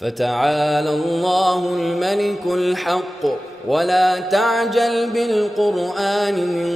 فتعالى الله الملك الحق ولا تعجل بالقرآن من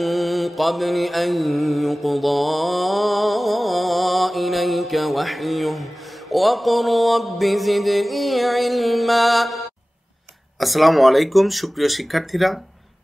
قبل أن يقضى إليك وحيه وقل رب زدني علما আসসালামু আলাইকুম সুপ্রিয় শিক্ষার্থীরা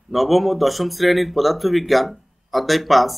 নবম ও দশম শ্রেণীর পদার্থবিজ্ঞান অধ্যায় পাঁচ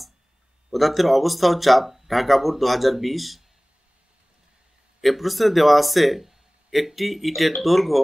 পদার্থের অবস্থা ও চাপ ঢাকা বোর্ড দু হাজার বিশ এ প্রশ্নে দেওয়া আছে একটি ইটের দৈর্ঘ্য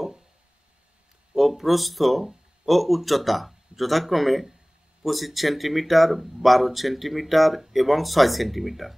ও প্রস্থ ও উচ্চতা যথাক্রমে পঁচিশ সেন্টিমিটার, বারো সেন্টিমিটার এবং ছয় সেন্টিমিটার।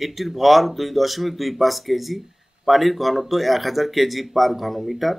এটির ভর দুই দশমিক দুই পাঁচ কেজি, পানির ঘনত্ব এক হাজার কেজি পার ঘনমিটার।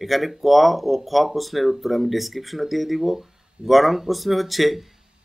এখানে ক ও খ প্রশ্নের উত্তর আমি ডেসক্রিপশনে দিয়ে দিব। গরম প্রশ্ন হচ্ছে,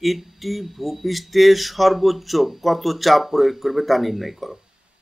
ইটটি ভূপৃষ্ঠে সর্বোচ্চ কত চাপ প্রয়োগ করবে তা নির্ণয় করো।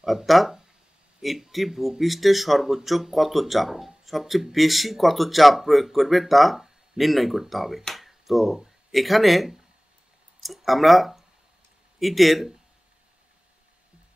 অর্থাৎ ইটটি ভূপৃষ্ঠের সর্বোচ্চ কত চাপ? সবচেয়ে বেশি কত চাপ প্রয়োগ করবে তা নির্ণয় করতে হবে। তো, এখানে আমরা ইটের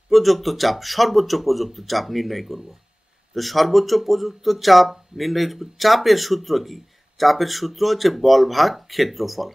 প্রযুক্ত চাপ, সর্বোচ্চ প্রযুক্ত চাপ নির্ণয় করব। তো, সর্বোচ্চ প্রযুক্ত চাপ নির্ণয়, চাপের সূত্র কি? চাপের সূত্র হচ্ছে বল ভাগ ক্ষেত্রফল।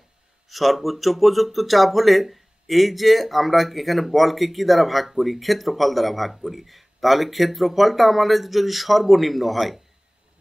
সর্বোচ্চ প্রযুক্ত চাপ হলে এই যে আমরা এখানে বলকে কি দ্বারা ভাগ করি? ক্ষেত্রফল দ্বারা ভাগ করি। তাহলে ক্ষেত্রফলটা আমাদের যদি সর্বনিম্ন হয়,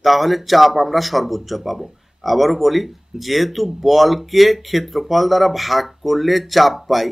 তাহলে চাপ আমরা সর্বোচ্চ পাবো। আবারও বলি, যেহেতু বলকে ক্ষেত্রফল দ্বারা ভাগ করলে চাপ পাই,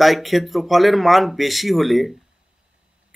তাই ক্ষেত্রফলের মান বেশি হলে,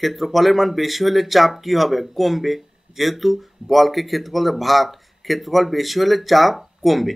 ক্ষেত্রফলের মান বেশি হলে চাপ কি হবে? কমবে। যেহেতু বলকে ক্ষেত্রফল ভাগ, ক্ষেত্রফল বেশি হলে চাপ কমবে।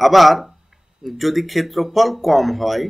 আবার যদি ক্ষেত্রফল কম হয়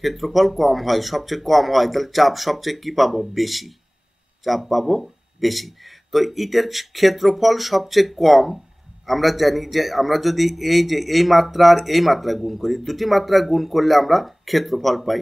ক্ষেত্রফল কম হয়, সবচেয়ে কম হয়, তাহলে চাপ সবচেয়ে কি পাবো? বেশি। চাপ পাবো বেশি। তো ইটের ক্ষেত্রফল সবচেয়ে কম, আমরা জানি যে আমরা যদি এই যে এই মাত্রা আর এই মাত্রা গুণ করি, দুটি মাত্রা গুণ করলে আমরা ক্ষেত্রফল পাই।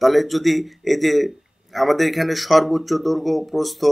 তাহলে যদি এই যে আমাদের এখানে সর্বোচ্চ দৈর্ঘ্য প্রস্থ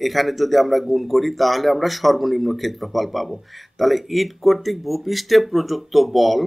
এখানে যদি আমরা গুণ করি, তাহলে আমরা সর্বনিম্ন ক্ষেত্রফল পাবো। তাহলে ইট কর্তৃক ভূপৃষ্ঠে প্রযুক্ত বল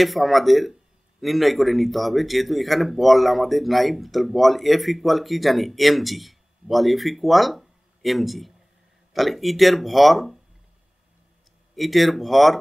এফ আমাদের নির্ণয় করে নিতে হবে। যেহেতু এখানে বল আমাদের নাই, তাহলে বল এফ ইকুয়াল কি জানি? এমজি বল এফ ইকুয়াল এমজি তাহলে ইটের ভর ইটের ভর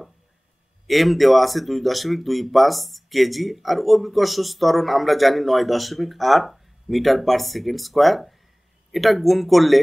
এম দেওয়া আছে দুই দশমিক দুই পাঁচ কেজি। আর অভিকর্ষ স্তরণ আমরা জানি নয় দশমিক আট মিটার পার সেকেন্ড স্কোয়ার। এটা গুণ করলে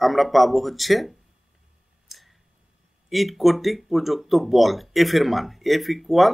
আমরা পাবো হচ্ছে ইট কর্তৃক প্রযুক্ত বল এফ এর মান। এফ ইকুয়াল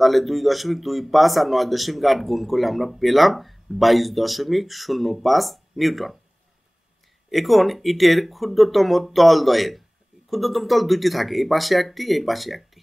তাহলে দুই দশমিক দুই পাঁচ আর নয় দশমিক আট গুণ করলে আমরা পেলাম বাইশ দশমিক শূন্য পাঁচ নিউটন। এখন ইটের ক্ষুদ্রতম তল দয়ের ক্ষুদ্রতম তল দুইটি থাকে এই পাশে একটি এই পাশে একটি।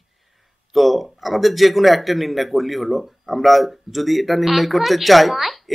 তো আমাদের যে কোনো একটা নির্ণয় করলেই হলো আমরা যদি এটা নির্ণয় করতে চাই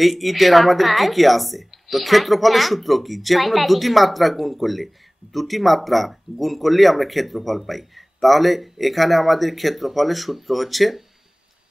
এই ইটের আমাদের কি কি আছে? তো ক্ষেত্রফলের সূত্র কি? যে কোনো দুটি মাত্রা গুণ করলে দুটি মাত্রা গুণ করলেই আমরা ক্ষেত্রফল পাই। তাহলে এখানে আমাদের ক্ষেত্রফলের সূত্র হচ্ছে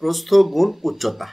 প্রস্থ গুণ উচ্চতা।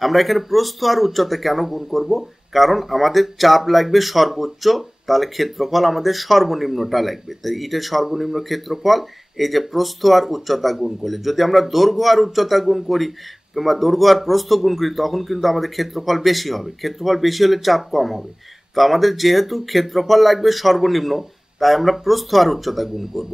আমরা এখানে প্রস্থ আর উচ্চতা কেন গুণ করব? কারণ আমাদের চাপ লাগবে সর্বোচ্চ, তাহলে ক্ষেত্রফল আমাদের সর্বনিম্নটা লাগবে। তাই ইটের সর্বনিম্ন ক্ষেত্রফল, এই যে প্রস্থ আর উচ্চতা গুণ করলে। যদি আমরা দৈর্ঘ্য আর উচ্চতা গুণ করি, কিংবা দৈর্ঘ্য আর প্রস্থ গুণ করি, তখন কিন্তু আমাদের ক্ষেত্রফল বেশি হবে। ক্ষেত্রফল বেশি হলে চাপ কম হবে। তো আমাদের যেহেতু ক্ষেত্রফল লাগবে সর্বনিম্ন, তাই আমরা প্রস্থ আর উচ্চতা গুণ করব।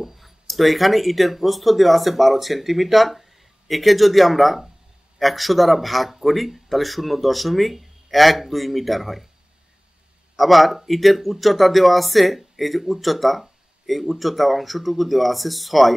তো এখানে ইটের প্রস্থ দেওয়া আছে বারো সেন্টিমিটার একে যদি আমরা একশো দ্বারা ভাগ করি, তাহলে শূন্য দশমিক এক দুই মিটার হয়। আবার ইটের উচ্চতা দেওয়া আছে, এই যে উচ্চতা, এই উচ্চতা অংশটুকু দেওয়া আছে ছয়।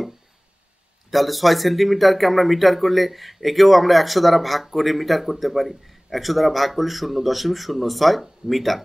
তাহলে ছয় সেন্টিমিটারকে আমরা মিটার করলে একেও আমরা একশো দ্বারা ভাগ করে মিটার করতে পারি। একশো দ্বারা ভাগ করলে শূন্য দশমিক শূন্য ছয় মিটার।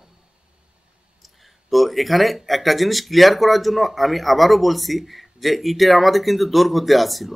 তো এখানে একটা জিনিস ক্লিয়ার করার জন্য আমি আবারও বলছি যে ইটের আমাদের কিন্তু দৈর্ঘ্য দেওয়া ছিল।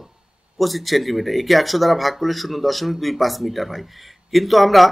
পঁচিশ সেন্টিমিটার। একে একশো দ্বারা ভাগ করলে শূন্য দশমিক দুই পাঁচ মিটার হয়। কিন্তু আমরা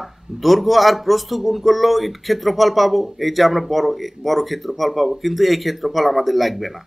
দৈর্ঘ্য আর প্রস্থ গুণ করলেও ক্ষেত্রফল পাবো। এই যে আমরা বড় বড় ক্ষেত্রফল পাবো, কিন্তু এই ক্ষেত্রফল আমাদের লাগবে না।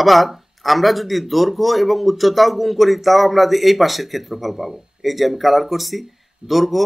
আবার আমরা যদি দৈর্ঘ্য এবং উচ্চতাও গুণ করি, তাও আমরা এই পাশের ক্ষেত্রফল পাবো। এই যে আমি কালার করছি, দৈর্ঘ্য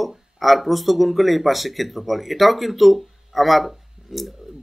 আর প্রস্থ গুণ করলে এই পাশের ক্ষেত্রফল। এটাও কিন্তু আমার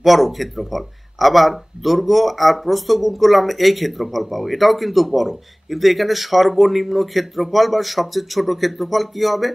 বড় ক্ষেত্রফল। আবার দৈর্ঘ্য আর প্রস্থ গুণ করলে আমরা এই ক্ষেত্রফল পাবো। এটাও কিন্তু বড়। কিন্তু এখানে সর্বনিম্ন ক্ষেত্রফল বা সবচেয়ে ছোট ক্ষেত্রফল কি হবে?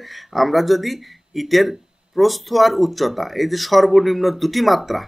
আমরা যদি ইটের প্রস্থ আর উচ্চতা, এই যে সর্বনিম্ন দুটি মাত্রা,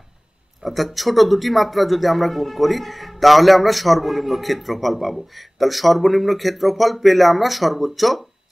অর্থাৎ ছোট দুটি মাত্রা যদি আমরা গুণ করি, তাহলে আমরা সর্বনিম্ন ক্ষেত্রফল পাবো। তাহলে সর্বনিম্ন ক্ষেত্রফল পেলে আমরা সর্বোচ্চ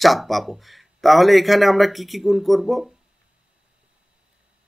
চাপ পাবো। তাহলে এখানে আমরা কি কি গুণ করব?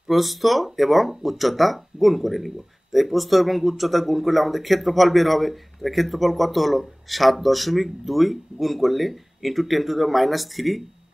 প্রস্থ এবং উচ্চতা গুণ করে নিব। তো এই প্রস্থ এবং উচ্চতা গুণ করলে আমাদের ক্ষেত্রফল বের হবে। তাহলে ক্ষেত্রফল কত হলো? সাত দশমিক দুই গুণ করলে into ten to the minus three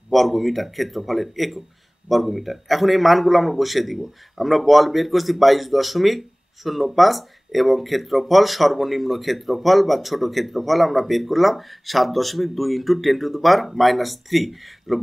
বর্গমিটার ক্ষেত্রফলের একক বর্গমিটার। এখন এই মানগুলো আমরা বসিয়ে দিব। আমরা বল বের করছি বাইশ দশমিক শূন্য পাঁচ এবং ক্ষেত্রফল, সর্বনিম্ন ক্ষেত্রফল বা ছোট ক্ষেত্রফল আমরা বের করলাম সাত দশমিক দুই into ten to power minus three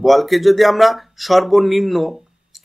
বলকে যদি আমরা সর্বনিম্ন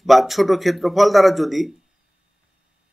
বা ছোট ক্ষেত্রফল দ্বারা যদি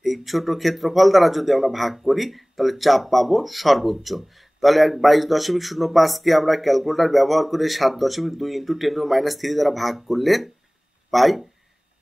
এই ছোট ক্ষেত্রফল দ্বারা যদি আমরা ভাগ করি, তাহলে চাপ পাবো সর্বোচ্চ। তাহলে বাইশ দশমিক শূন্য পাঁচকে আমরা ক্যালকুলেটার ব্যবহার করে সাত দশমিক দুই ইন্টু টেন মাইনাস থ্রি দ্বারা ভাগ করলে পাই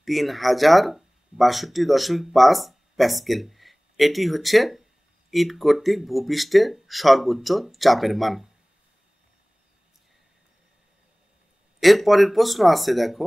তিন হাজার বাষট্টি দশমিক পাঁচ প্যাসকেল। এটি হচ্ছে ইট কর্তৃক ভূপৃষ্ঠের সর্বোচ্চ চাপের মান। এর পরের প্রশ্ন আছে দেখো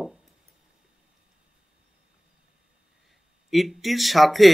ইটটির সাথে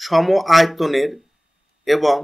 সম আয়তনের এবং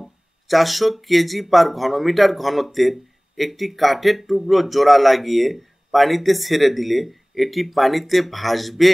চারশো কেজি পার ঘনমিটার ঘনত্বের একটি কাঠের টুকরো জোড়া লাগিয়ে পানিতে ছেড়ে দিলে এটি পানিতে ভাসবে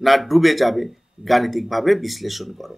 না ডুবে যাবে গাণিতিকভাবে বিশ্লেষণ করো।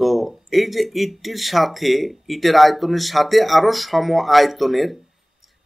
তো এই যে ইটটির সাথে, ইটের আয়তনের সাথে আরও সম আয়তনের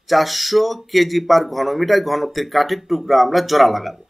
চারশো কেজি পার ঘনমিটার ঘনত্বের কাঠের টুকরা আমরা জোড়া লাগাবো।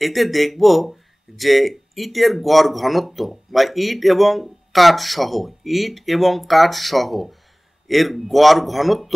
এতে দেখব যে ইটের গড় ঘনত্ব বা ইট এবং কাঠ সহ, ইট এবং কাঠ সহ এর গড় ঘনত্ব,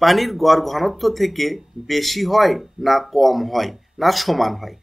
পানির গড় ঘনত্ব থেকে বেশি হয় না কম হয়, না সমান হয়?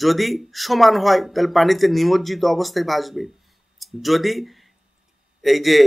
যদি সমান হয়, তাহলে পানিতে নিমজ্জিত অবস্থায় ভাসবে। যদি এই যে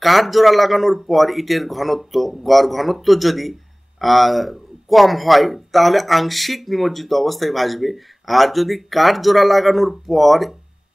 কাঠ জোড়া লাগানোর পর ইটের ঘনত্ব, গড় ঘনত্ব যদি কম হয়, তাহলে আংশিক নিমজ্জিত অবস্থায় ভাসবে। আর যদি কাঠ জোড়া লাগানোর পর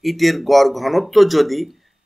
ইটের গড় ঘনত্ব যদি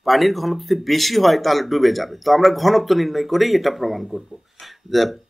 পানির ঘনত্ব বেশি হয়, তাহলে ডুবে যাবে। তো আমরা ঘনত্ব নির্ণয় করেই এটা প্রমাণ করব।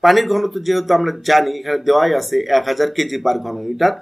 পানির ঘনত্ব যেহেতু আমরা জানি, এখানে দেওয়াই আছে এক হাজার কেজি পার ঘনমিটার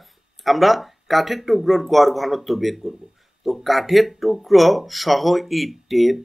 আমরা কাঠের টুকরোর গড় ঘনত্ব বের করব। তো কাঠের টুকরো সহ ইটের,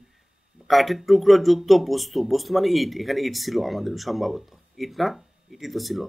কাঠের টুকরো যুক্ত বস্তু বস্তু মানে ইট, এখানে ইট ছিল আমাদের সম্ভবত। ইট না? ইটই তো ছিল।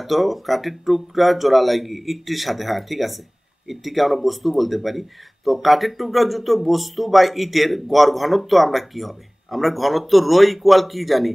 এত কাঠের টুকরা জোড়া লাগিয়ে, ইটটির সাথে হ্যাঁ ঠিক আছে। ইটটিকে আমরা বস্তু বলতে পারি। তো কাঠের টুকরা যুক্ত বস্তু বা ইটের গড় ঘনত্ব আমরা কি হবে? আমরা ঘনত্ব রো ইকুয়াল কি জানি?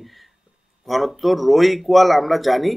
ঘনত্ব রো ইকুয়াল আমরা জানি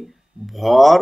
ভর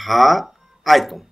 ভাগ আয়তন।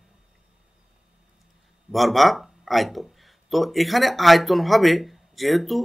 ভর ভাগ আয়তন। তো এখানে আয়তন হবে যেহেতু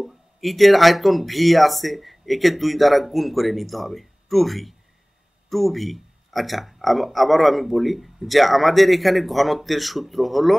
ইটের আয়তন ভি আছে, একে দুই দ্বারা গুণ করে নিতে হবে। টু ভি টু ভি আচ্ছা আবারও আমি বলি যে আমাদের এখানে ঘনত্বের সূত্র হলো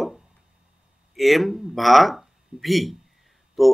এম ভাগ ভি তো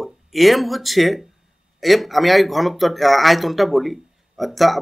এম হচ্ছে এম আমি আগে ঘনত্ব আয়তনটা বলি, অর্থাৎ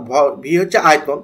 ভি হচ্ছে আয়তন।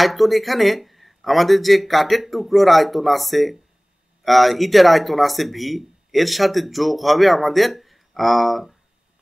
আয়তন এখানে আমাদের যে কাঠের টুকরোর আয়তন আছে ইটের আয়তন আছে ভি এর সাথে যোগ হবে আমাদের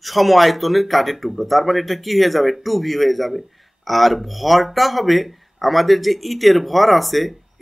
সম আয়তনের কাঠের টুকরো। তার মানে এটা কি হয়ে যাবে? টু ভি হয়ে যাবে। আর ভরটা হবে আমাদের যে ইটের ভর আছে,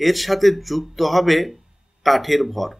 এর সাথে যুক্ত হবে কাঠের ভর।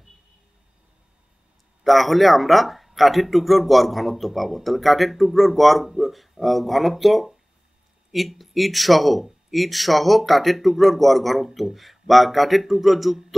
তাহলে আমরা কাঠের টুকরোর গড় ঘনত্ব পাবো। তাহলে কাঠের টুকরোর গড় ঘনত্ব ইট ইট সহ ইট সহ কাঠের টুকরোর গড় ঘনত্ব বা কাঠের টুকরো যুক্ত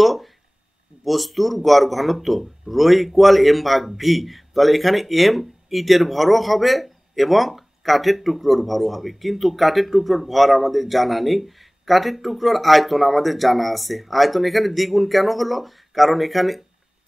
বস্তুর গড় ঘনত্ব রো ইকুয়াল এম ভাগ ভি তাহলে এখানে এম ইটের ভরও হবে এবং কাঠের টুকরোর ভরও হবে। কিন্তু কাঠের টুকরোর ভর আমাদের জানা নেই। কাঠের টুকরোর আয়তন আমাদের জানা আছে। আয়তন এখানে দ্বিগুণ কেন হলো? কারণ এখানে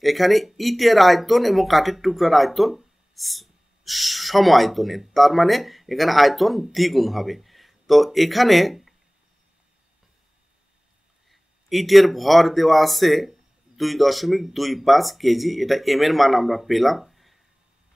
এখানে ইটের আয়তন এবং কাঠের টুকরোর আয়তন সম আয়তনের তার মানে এখানে আয়তন দ্বিগুণ হবে। তো এখানে ইটের ভর দেওয়া আছে দুই দশমিক দুই পাঁচ কেজি। এটা এম এর মান আমরা পেলাম।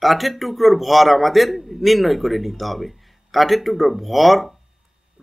কাঠের টুকরোর ভর আমাদের নির্ণয় করে নিতে হবে। কাঠের টুকরোর ভর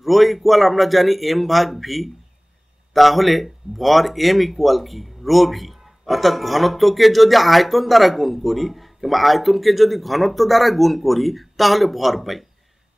রো ইকুয়াল আমরা জানি এম ভাগ ভি তাহলে ভর এম ইকুয়াল কি? রো ভি অর্থাৎ ঘনত্বকে যদি আয়তন দ্বারা গুণ করি, কিংবা আয়তনকে যদি ঘনত্ব দ্বারা গুণ করি, তাহলে ভর পাই।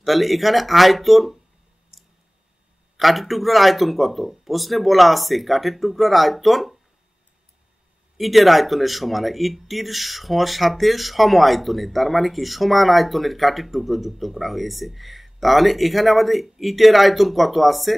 তাহলে এখানে আয়তন, কাঠের টুকরার আয়তন কত? প্রশ্নে বলা আছে, কাঠের টুকরার আয়তন ইটের আয়তনের সমান ইটটির সাথে সম আয়তনে তার মানে কি? সমান আয়তনের কাঠের টুকরো যুক্ত করা হয়েছে। তাহলে এখানে আমাদের ইটের আয়তন কত আছে?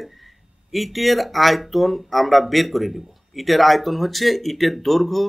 ইটের আয়তন আমরা বের করে নিব। ইটের আয়তন হচ্ছে ইটের দৈর্ঘ্য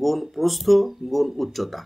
গুণ প্রস্থ গুণ উচ্চতা।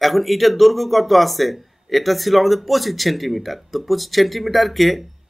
এখন ইটের দৈর্ঘ্য কত আছে? এটা ছিল আমাদের পঁচিশ সেন্টিমিটার। তো পঁচিশ সেন্টিমিটারকে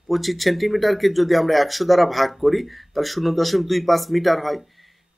পঁচিশ সেন্টিমিটারকে যদি আমরা একশো দ্বারা ভাগ করি, তাহলে শূন্য দশমিক দুই পাঁচ মিটার হয়।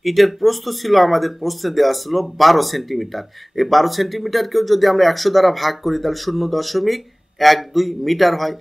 ইটের প্রস্থ ছিল আমাদের প্রশ্নে দেওয়া ছিল বারো সেন্টিমিটার। এই বারো সেন্টিমিটারকেও যদি আমরা একশো দ্বারা ভাগ করি, তাহলে শূন্য দশমিক এক দুই মিটার হয়।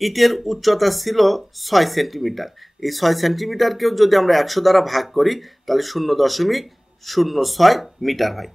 ইটের উচ্চতা ছিল ছয় সেন্টিমিটার। এই ছয় সেন্টিমিটারকেও যদি আমরা একশো দ্বারা ভাগ করি, তাহলে শূন্য দশমিক শূন্য ছয় মিটার হয়।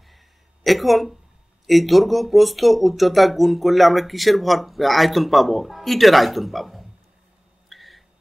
এখন এই দৈর্ঘ্য, প্রস্থ, উচ্চতা গুণ করলে আমরা কিসের ভর, আয়তন পাবো? ইটের আয়তন পাবো।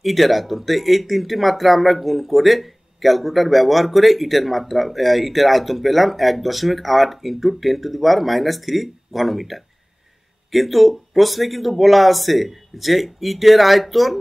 ইটের আয়তন। তো এই তিনটি মাত্রা আমরা গুণ করে ক্যালকুলেটার ব্যবহার করে ইটের মাত্রা ইটের আয়তন পেলাম এক দশমিক আট into ten to the power minus three ঘনমিটার। কিন্তু প্রশ্নে কিন্তু বলা আছে যে ইটের আয়তন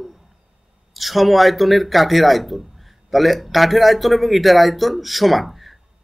সম আয়তনের কাঠের আয়তন। তাহলে কাঠের আয়তন এবং ইটের আয়তন সমান।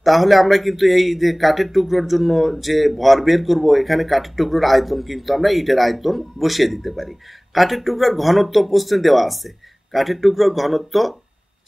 তাহলে আমরা কিন্তু এই যে কাঠের টুকরোর জন্য যে ভর বের করব, এখানে কাঠের টুকরোর আয়তন কিন্তু আমরা ইটের আয়তন বসিয়ে দিতে পারি। কাঠের টুকরোর ঘনত্ব প্রশ্নে দেওয়া আছে। কাঠের টুকরোর ঘনত্ব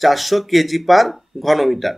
চারশো কেজি পার ঘনমিটার।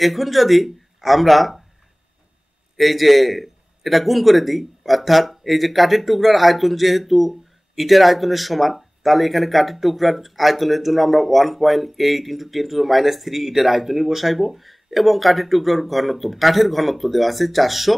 এখন যদি আমরা এই যে এটা গুণ করে দিই। অর্থাৎ এই যে কাঠের টুকরার আয়তন যেহেতু ইটের আয়তনের সমান, তাহলে এখানে কাঠের টুকরার আয়তনের জন্য আমরা one point eight into ten to minus three ইটের আয়তনই বসাইবো এবং কাঠের টুকরোর ঘনত্ব, কাঠের ঘনত্ব দেওয়া আছে চারশো।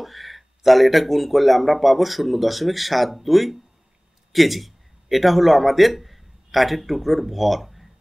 তাহলে এটা গুণ করলে আমরা পাবো শূন্য দশমিক সাত দুই কেজি। এটা হলো আমাদের কাঠের টুকরোর ভর।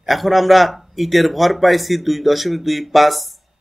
এখন আমরা ইটের ভর পাইছি দুই দশমিক দুই পাঁচ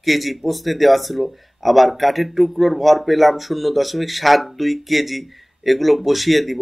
কেজি। প্রশ্নে দেওয়া ছিল আবার কাঠের টুকরোর ভর পেলাম শূন্য দশমিক সাত দুই কেজি, এগুলো বসিয়ে দিব।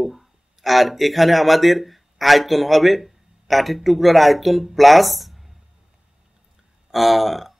আর এখানে আমাদের আয়তন হবে কাঠের টুকরোর আয়তন প্লাস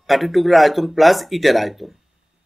কাঠের টুকরোর আয়তন প্লাস ইটের আয়তন।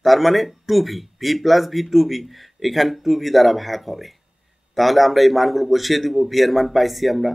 তার মানে two V V plus V two V এখানে টু ভি দ্বারা ভাগ হবে। তাহলে আমরা এই মানগুলো বসিয়ে দিব ভি এর মান পাইছি আমরা।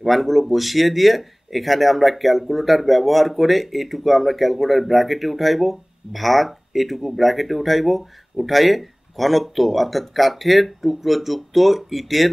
মানগুলো বসিয়ে দিয়ে এখানে আমরা ক্যালকুলেটার ব্যবহার করে এইটুকু আমরা ক্যালকুলেটার ব্র্যাকেটে উঠাইব। ভাগ এটুকু ব্র্যাকেটে উঠাইব, উঠাইয়ে ঘনত্ব, অর্থাৎ কাঠের টুকরো যুক্ত ইটের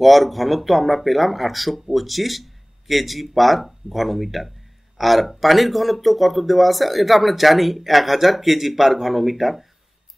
গড় ঘনত্ব আমরা পেলাম আটশো পঁচিশ কেজি পার ঘনমিটার। আর পানির ঘনত্ব কত দেওয়া আছে, এটা আমরা জানি, এক হাজার কেজি পার ঘনমিটার।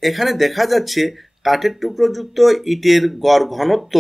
এখানে দেখা যাচ্ছে কাঠের টুকরোযুক্ত ইটের গড় ঘনত্ব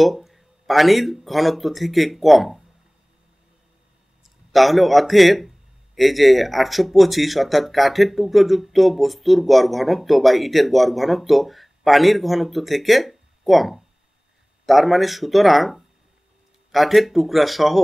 পানির ঘনত্ব থেকে কম। তাহলে অথেব এই যে আটশো পঁচিশ অর্থাৎ কাঠের টুকরোযুক্ত বস্তুর গড় ঘনত্ব বা ইটের গড় ঘনত্ব পানির ঘনত্ব থেকে কম। তার মানে সুতরাং কাঠের টুকরা সহ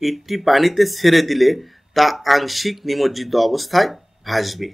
ইটটি পানিতে ছেড়ে দিলে তা আংশিক নিমজ্জিত অবস্থায় ভাসবে।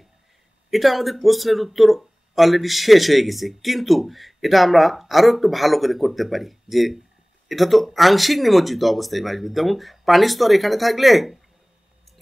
এটা আমাদের প্রশ্নের উত্তর অলরেডি শেষ হয়ে গেছে। কিন্তু এটা আমরা আরও একটু ভালো করে করতে পারি যে এটা তো আংশিক নিমজ্জিত অবস্থায় ভাসবে। যেমন পানির স্তর এখানে থাকলে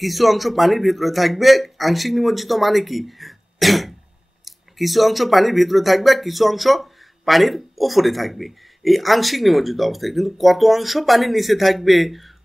কিছু অংশ পানির ভিতরে থাকবে, আংশিক নিমজ্জিত মানে কি? কিছু অংশ পানির ভিতরে থাকবে কিছু অংশ পানির ওপরে থাকবে। এই আংশিক নিমজ্জিত অবস্থায়। কিন্তু কত অংশ পানির নিচে থাকবে,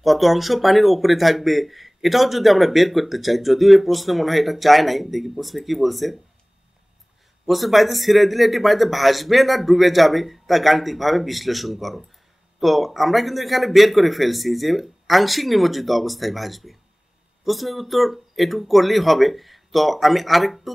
কত অংশ পানির ওপরে থাকবে, এটাও যদি আমরা বের করতে চাই, যদিও এই প্রশ্নে মনে হয় এটা চায় নাই, দেখি প্রশ্নে কি বলছে। প্রশ্নের পানিতে ছেড়ে দিলে এটি পানিতে ভাসবে না ডুবে যাবে, তা গাণিতিকভাবে বিশ্লেষণ করো। তো আমরা কিন্তু এখানে বের করে ফেলছি যে আংশিক নিমজ্জিত অবস্থায় ভাসবে। প্রশ্নের উত্তর এটুকু করলেই হবে। তো আমি আরেকটু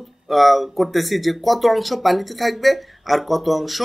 করতেছি যে কত অংশ পানিতে থাকবে আর কত অংশ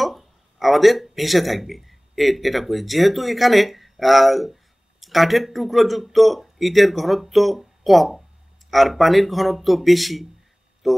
আমাদের ভেসে থাকবে। এটা করি। যেহেতু এখানে কাঠের টুকরোযুক্ত ইটের ঘনত্ব কম আর পানির ঘনত্ব বেশি, তো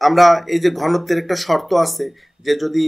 আমরা এই যে ঘনত্বের একটা শর্ত আছে যে যদি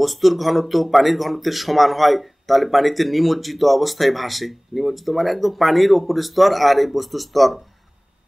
বস্তুর ঘনত্ব পানির ঘনত্বের সমান হয় তাহলে পানিতে নিমজ্জিত অবস্থায় ভাসে। নিমজ্জিত মানে একদম পানির ওপরের স্তর আর এই বস্তুর স্তর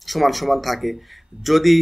সমান সমান থাকে। যদি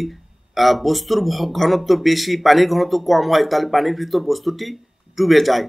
বস্তুর ঘনত্ব বেশি, পানির ঘনত্ব কম হয়, তাহলে পানির ভিতর বস্তুটি ডুবে যায়।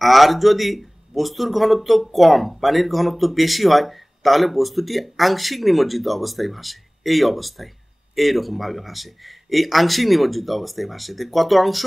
আর যদি বস্তুর ঘনত্ব কম, পানির ঘনত্ব বেশি হয়, তাহলে বস্তুটি আংশিক নিমজ্জিত অবস্থায় ভাসে। এই অবস্থায়, এই রকমভাবে ভাসে। এই আংশিক নিমজ্জিত অবস্থায় ভাসে। কত অংশ?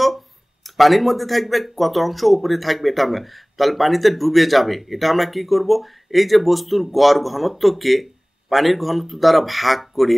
পানির মধ্যে থাকবে, কত অংশ উপরে থাকবে এটা আমরা তাহলে পানিতে ডুবে যাবে। এটা আমরা কি করব? এই যে বস্তুর গড় ঘনত্বকে পানির ঘনত্ব দ্বারা ভাগ করে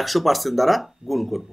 একশো পার্সেন্ট দ্বারা গুণ করব।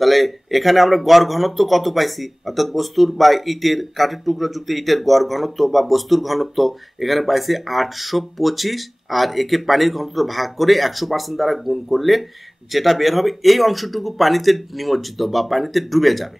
তাহলে এখানে আমরা গড় ঘনত্ব কত পাইছি? অর্থাৎ বস্তুর বা ইটের, কাঠের টুকরো যুক্ত ইটের গড় ঘনত্ব বা বস্তুর ঘনত্ব এখানে পাইছি আটশো পঁচিশ আর একে পানির ঘনত্ব ভাগ করে একশো পার্সেন্ট দ্বারা গুণ করলে যেটা বের হবে, এই অংশটুকু পানিতে নিমজ্জিত বা পানিতে ডুবে যাবে।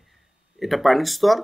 এটা পানির স্তর,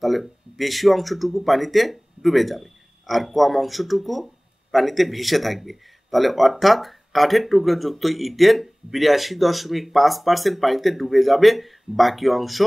তাহলে বেশি অংশটুকু পানিতে ডুবে যাবে। আর কম অংশটুকু পানিতে ভেসে থাকবে। তাহলে অর্থাৎ কাঠের টুকরো যুক্ত ইটের বিরাশি দশমিক পাঁচ পার্সেন্ট পানিতে ডুবে যাবে, বাকি অংশ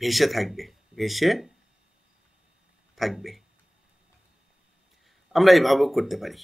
ভেসে থাকবে ভেসে থাকবে। আমরা এভাবেও করতে পারি।